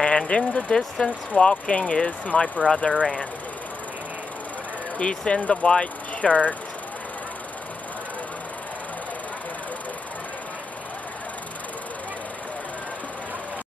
And in the distance walking is my brother Andy. He's in the white shirt